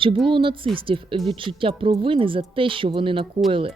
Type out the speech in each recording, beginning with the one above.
Чи було у нацистів відчуття провини за те, що вони накоїли?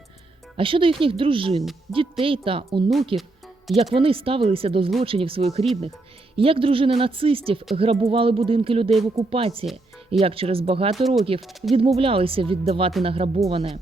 А щодо їхніх дружин, дітей та онуків, як вони ставилися до злочинів своїх рідних, як дружини нацистів грабували будинки людей в окупації, як через багато років відмовлялися віддавати награбоване.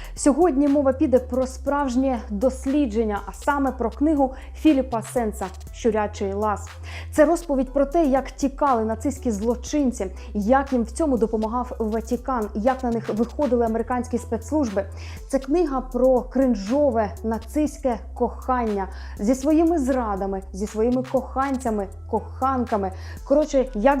Сьогодні мова піде про справжнє дослідження, а саме про книгу Філіпа Сенса Щурячий лаз. Це розповідь про те, як тікали нацистські злочинці, як їм в цьому допомагав Ватікан, як на них виходили американські спецслужби. Це книга про кринжове нацистське кохання зі своїми зрадами, зі своїми коханцями, коханками. Коротше, як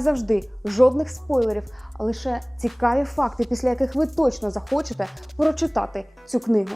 завжди, жодних спойлерів, лише цікаві факти, після яких ви точно захочете прочитати цю книгу.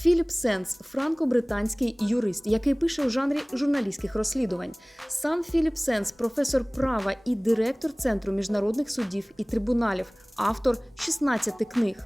Філіп Сенс франко-британський юрист, який пише у жанрі журналістських розслідувань. Сам Філіп Сенс, професор права і директор Центру міжнародних судів і трибуналів, автор 16 книг.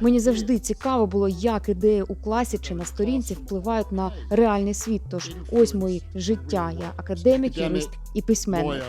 Мені завжди цікаво було, як ідеї у класі чи на сторінці впливають на реальний світ. Тож ось моє життя. Я академік, юрист і письменник.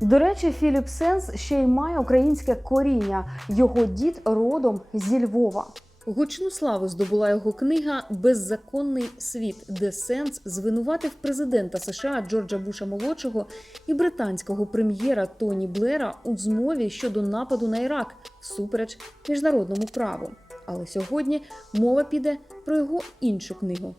До речі, Філіп Сенс ще й має українське коріння. Його дід родом зі Львова. Гучну славу здобула його книга Беззаконний світ, де Сенс звинуватив президента США Джорджа Буша молодшого і британського прем'єра Тоні Блера у змові щодо нападу на Ірак всупереч міжнародному праву. Але сьогодні мова піде про його іншу книгу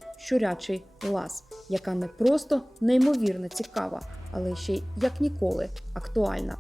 Щурячий лаз, яка не просто неймовірно цікава, але ще й як ніколи актуальна.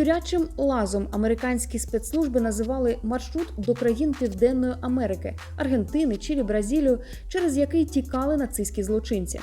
Щурячим лазом американські спецслужби називали маршрут до країн Південної Америки, Аргентини, Чилі, Бразилію, через який тікали нацистські злочинці.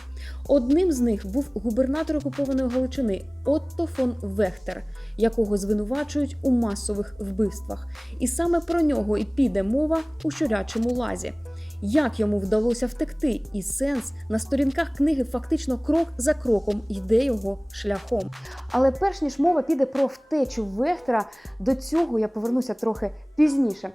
Одним з них був губернатор окупованої Галичини Отто фон Вехтер, якого звинувачують у масових вбивствах. І саме про нього і піде мова у щурячому лазі. Як йому вдалося втекти, і сенс на сторінках книги фактично крок за кроком йде його шляхом. Але перш ніж мова піде про втечу Вехтера, до цього я повернуся трохи пізніше.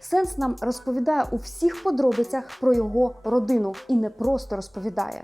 Сенс нам розповідає у всіх подробицях про його родину і не просто розповідає.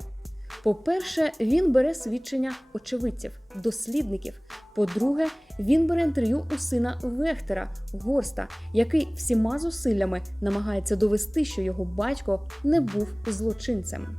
По-перше, він бере свідчення очевидців, дослідників. По-друге, він бере інтерв'ю у сина Вехтера Горста, який всіма зусиллями намагається довести, що його батько не був злочинцем.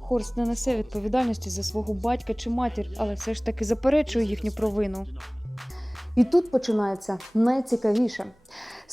Хорст не несе відповідальності за свого батька чи матір, але все ж таки заперечує їхню провину. І тут починається найцікавіше.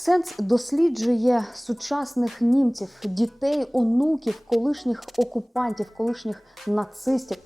Сенс досліджує сучасних німців, дітей, онуків, колишніх окупантів, колишніх нацистів.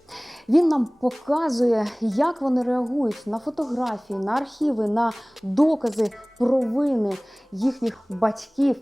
Він нам показує, як вони реагують на фотографії, на архіви, на докази провини їхніх батьків.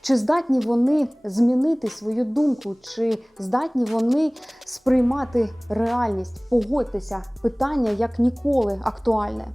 Чи здатні вони змінити свою думку, чи здатні вони сприймати реальність? Погодьтеся, питання як ніколи актуальне.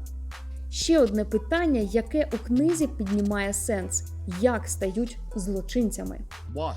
Ще одне питання, яке у книзі піднімає сенс: як стають злочинцями? Why?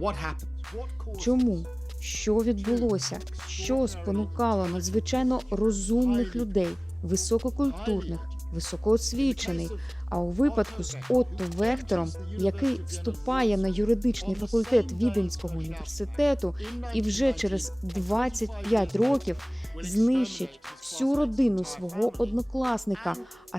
What happened? What Чому? Що відбулося? Що спонукало надзвичайно розумних людей, висококультурних, високоосвічених, а у випадку з Отто Вехтером, який вступає на юридичний факультет Віденського університету і вже через 25 років знищить всю родину свого однокласника, а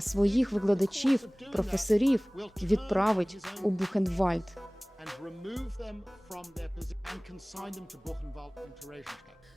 своїх викладачів, професорів відправить у Бухенвальд.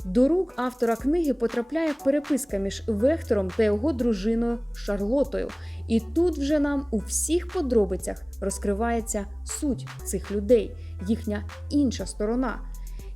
До рук автора книги потрапляє переписка між Вехтером та його дружиною Шарлотою. І тут вже нам у всіх подробицях розкривається суть цих людей, їхня інша сторона,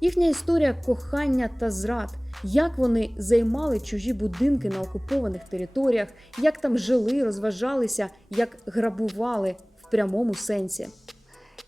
їхня історія кохання та зрад, як вони займали чужі будинки на окупованих територіях, як там жили, розважалися, як грабували в прямому сенсі.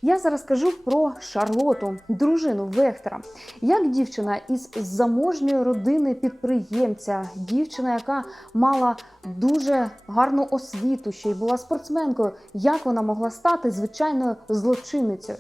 Я зараз кажу про Шарлоту, дружину Вехтера. Як дівчина із заможньої родини підприємця, дівчина, яка мала дуже гарну освіту, ще й була спортсменкою, як вона могла стати звичайною злочинницею?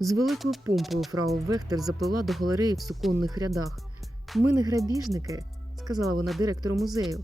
З великою помпою фрау Вехтер заплила до галереї в суконних рядах. Ми не грабіжники, сказала вона директору музею.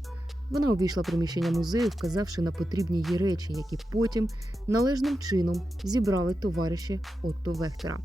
Вона обійшла приміщення музею, вказавши на потрібні їй речі, які потім належним чином зібрали товариші Отто Вехтера.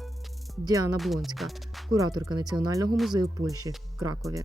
Діана Блонська, кураторка Національного музею Польщі в Кракові.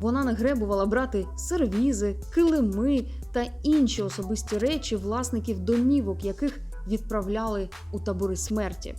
Вона не гребувала брати сервізи, килими та інші особисті речі власників домівок, яких відправляли у табори смерті.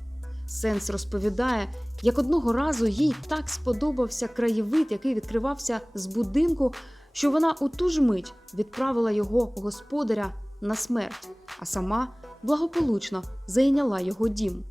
Сенс розповідає, як одного разу їй так сподобався краєвид, який відкривався з будинку, що вона у ту ж мить відправила його господаря на смерть, а сама благополучно зайняла його дім.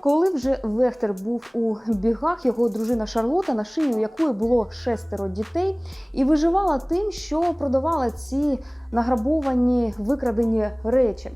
Коли вже Вехтер був у бігах, його дружина Шарлота, на шиї у якої було шестеро дітей, і виживала тим, що продавала ці награбовані викрадені речі,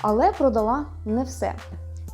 але продала не все.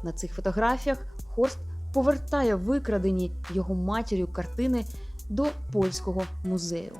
На цих фотографіях Хорст повертає викрадені його матір'ю картини до польського музею.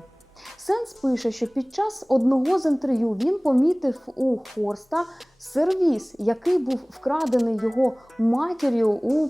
Сенс пише, що під час одного з інтерв'ю він помітив у Хорста сервіс, який був вкрадений його матір'ю у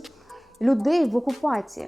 людей в окупації.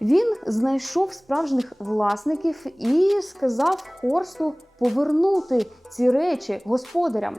Він знайшов справжніх власників і сказав Хорсту повернути ці речі господарям.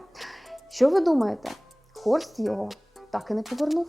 Що ви думаєте? Хорст його так і не повернув.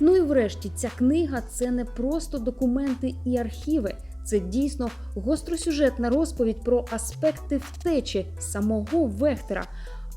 Ну і врешті ця книга це не просто документи і архіви. Це дійсно гостросюжетна розповідь про аспекти втечі самого Вехтера.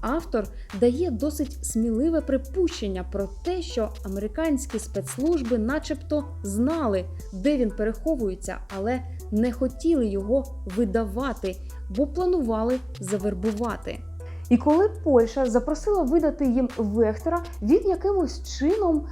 Автор дає досить сміливе припущення про те, що американські спецслужби, начебто, знали, де він переховується, але не хотіли його видавати, бо планували завербувати. І коли Польща запросила видати їм Вехтера, він якимось чином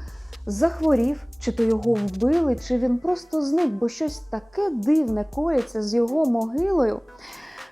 захворів, чи то його вбили, чи він просто зник, бо щось таке дивне коїться з його могилою.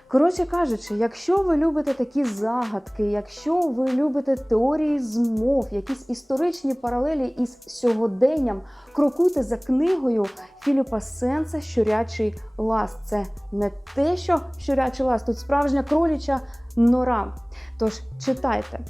Коротше кажучи, якщо ви любите такі загадки, якщо ви любите теорії змов, якісь історичні паралелі із сьогоденням, крокуйте за книгою Філіпа Сенса Щурячий лаз. Це не те, що щурячий лаз, тут справжня кроліча нора. Тож читайте.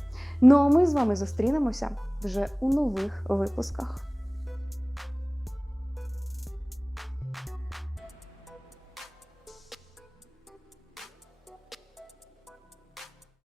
Ну а ми з вами зустрінемося вже у нових випусках.